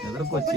ఎదురుకొచ్చి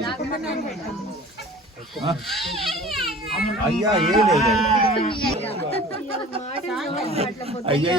అయ్యా ఏ లేదు అయ్యా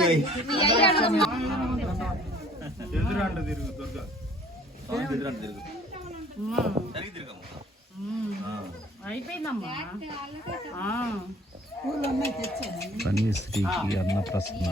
ఎదురంట తిరుగు దుర్గా ఎదురంట తిరుగు జరిగి తిరగమ్మా అయిపోయిందమ్మా. కన్యశ్రీకి అన్నప్రసన్న.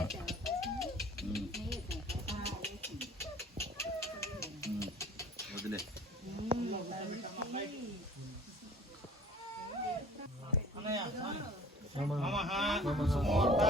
నమః సుమూర్త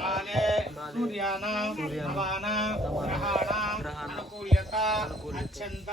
కాలే సూర్యానాం నవానాం గ్రహాణాం అనుకూల్యత అత్యంత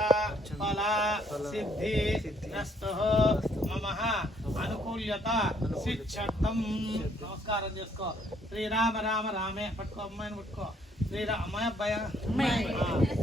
ఫల సిద్ధి నస్తః మమః అనుకూల్యత శిక్షర్థం నమస్కారం చేసుకో శ్రీరామ రామ రామే పట్టుకో అమ్మాయిని పట్టుకో శ్రీరామ అమ్మాయి అబ్బాయి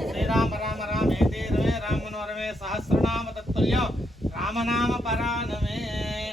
శ్రీరామ రామ రామే తీరమే రామనోరమే సహస్రనామ తత్తుల్యం రామనామ పరాణమే అమ్మ ప్రసాదం తీసుకో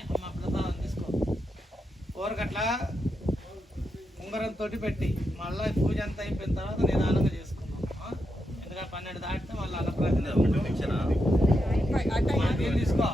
ఊరకట్ల ఉంగరంతో పెట్టి మళ్ళీ పూజ అంతా అయిపోయిన తర్వాత నిదానంగా చేసుకుందాం. ఆ? ఎందుకంటే పన్నెండు దాటితే మళ్ళీ మనకి తీసుకో?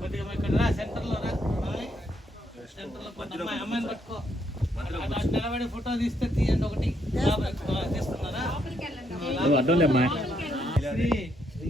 కొద్దిగా ఇక్కడ రా సెంటర్లో రా. సెంటర్లో అమ్మాయి అమ్మాయిని పట్టుకో. నిలబడి ఫోటో తీస్తే తీయండి ఒకటి. అమ్మా శ్రీ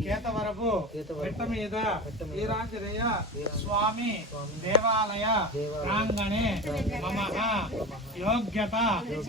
కేతవరపు పెట్ట మీద వీరాంజనేయ స్వామి దేవాలయ ప్రాంగణే మమ యోగ్యత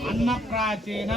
అన్న ప్రాచీన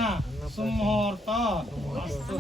సుముహూర్త అస్తు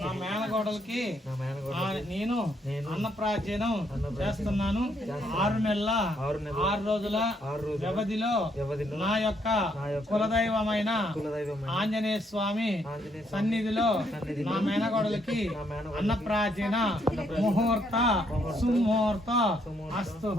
నా మేనగోడలకి నేను అన్న ప్రాచీనం చేస్తున్నాను. ఆరు నెలల ఆరు రోజుల వ్యవధిలో నా యొక్క కులదైవమైన ఆంజనేయ స్వామి సన్నిధిలో నా మేనగోడలకి అన్న ప్రాచీన ముహూర్త సుముహూర్త అస్తు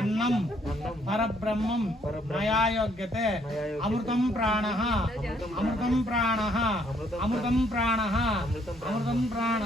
అన్నం పరబ్రహ్మం మయాయోగ్యతే అమృతం ప్రాణ అమృతం ప్రాణ. అమృతం ప్రాణ. అమృతం ప్రాణ.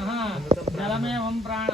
జలమేవం ప్రాణ.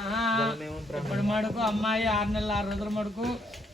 ఇప్పటి మడుకు? అమ్మాయి ఆరు నెలల ఆరు రోజుల మడుకు.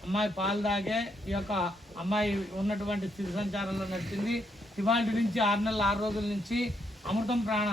అమ్మాయి పాలు తాగే ఈ యొక్క అమ్మాయి ఉన్నటువంటి స్థితి సంచారంలో నడిచింది. ఇవాళ నుంచి ఆరు నెలల ఆరు రోజుల నుంచి అమృతం ప్రాణ.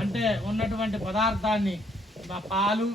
అంటే ఉన్నటువంటి పదార్థాన్ని పాలు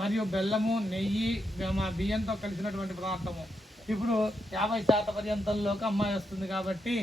మరియు బెల్లము నెయ్యి మా బియ్యంతో కలిసినటువంటి పదార్థము. ఇప్పుడు యాభై శాతం పర్యంతంలోకి అమ్మాయి వస్తుంది కాబట్టి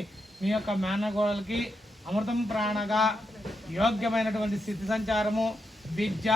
మీ యొక్క మేనగోడలకి అమృతం ప్రాణగా యోగ్యమైనటువంటి స్థితి సంచారము విద్య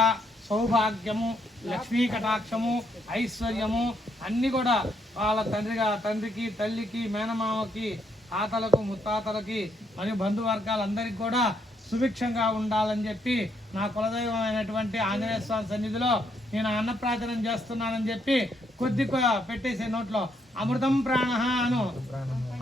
సౌభాగ్యము లక్ష్మీ కటాక్షము ఐశ్వర్యము అన్నీ కూడా వాళ్ళ తండ్రిగా తండ్రికి తల్లికి మేనమామకి తాతలకు ముత్తాతలకి మరియు బంధువర్గాలందరికీ కూడా సుభిక్షంగా ఉండాలని చెప్పి నా కులదైవమైనటువంటి ఆంజనేయ స్వామి సన్నిధిలో నేను అన్నప్రాచనం చేస్తున్నానని చెప్పి కొద్ది పెట్టేసే నోట్లో అమృతం ప్రాణ అను.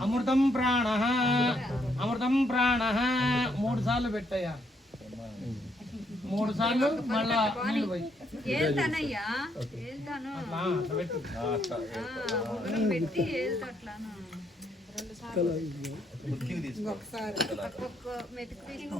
అమృతం ప్రాణ. అమృతం ప్రాణ. మూడు సార్లు పెట్టయ్యా. మూడు సార్లు మళ్ళా నీళ్ళు పోయి.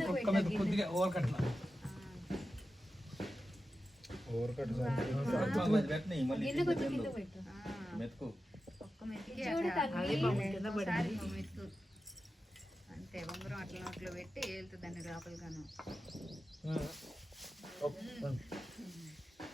ఒక్క మీద కొద్దిగా ఓరకట్ల. మెతుకు. మెతుకు అంతే ఉంగరం అట్లా నోట్లో పెట్టి వెళ్తుందండి లోపలిగాను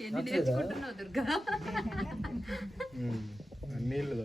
ఎన్ని నేర్చుకుంటున్నావు దుర్గా? నీళ్ళు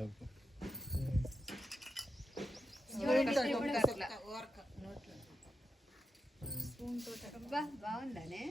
అబ్బా బాగుందానే?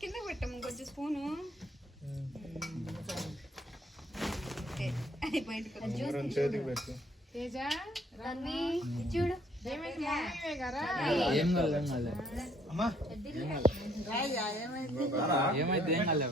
కింద పెట్టము కొంచెం స్పూను. చేతికి పెట్టు. తన్వి, ఇది చూడు.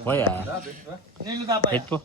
పోయా? పెట్టు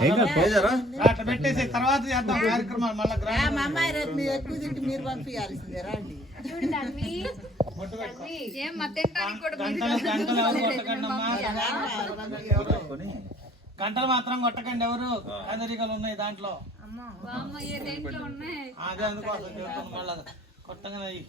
రెండు పెట్టేసి తర్వాత చేద్దాం కార్యక్రమాలు. మళ్ళీ గ్రాండ్ చూడు తన్వి బొట్టు పెట్టుకో ఏం మా తినడానికి కూడా మీరు గంటలు గంటలు గంటలు మాత్రం కొట్టకండి ఎవరు? కదరికలు ఉన్నాయి దాంట్లో. అదే అందుకోసం చెబుతాను మళ్ళా కొట్టగానే అయ్యి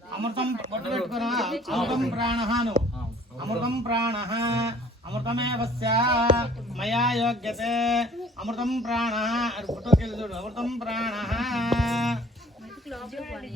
అమృతం బొట్టు పెట్టుకున్నా అమృతం ప్రాణహాను. అమృతం ప్రాణ అమృతమేవస్య మయా యోగ్యతే. అమృతం ప్రాణ ఫోటోకి చూడు. అమృతం ప్రాణ లోపల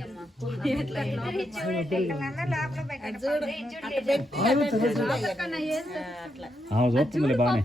బాగానే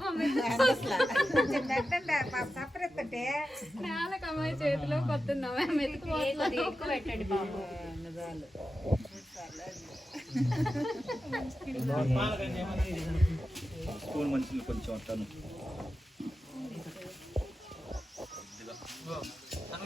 చేతిలో కొత్తున్నామే ఎక్కువ బాబు స్కూల్ మనుషులు కొంచెం అట్టాను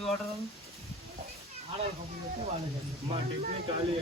వాటర్ ఆడాలి పంపులు పెట్టి వాళ్ళు చేస్తారు. మా టిఫిన్ ఖాళీ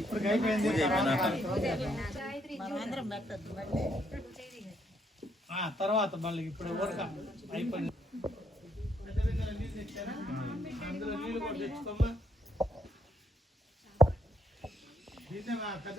ఇప్పటికి అయిపోయింది ఆ, తర్వాత మళ్ళీ ఇప్పుడు ఊరక అయిపోయింది. తెచ్చుకోమ్మా. మా పెద్ద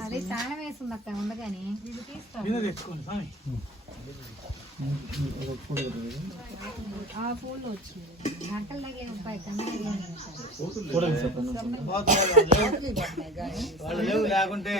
అదే స్నానం వేస్తుంది అక్క ఉంది ఆ పూలు వచ్చింది గంటల తగిలే ముప్పై కన్నా లేకుంటే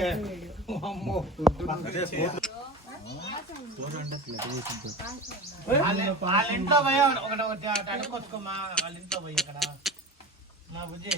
వాళ్ళ ఇంట్లో పోయి ఒకటి ఒకటి అటు అడుక్కొచ్చుకోమా వాళ్ళ ఇంట్లో పోయి అక్కడ. నా బుజ్జి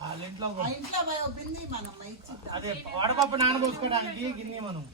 వాళ్ళ ఇంట్లో. అదే వడపప్పు నానబోసుకోవడానికి గిన్నె మనం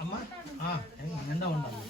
అమ్మా ఎండ ఉండాలి.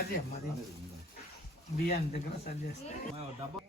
సరి బియ్యాన్ని దగ్గర సరి చేస్తే డబ్బా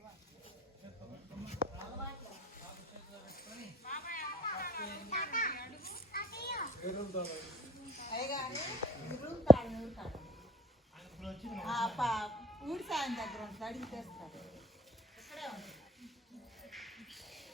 ఊడి సాయం దగ్గర ఉంటుంది అడిగి తెస్తారు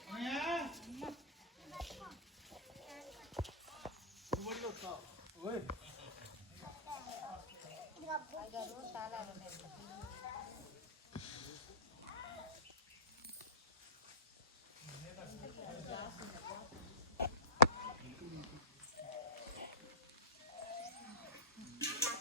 ఓయ్.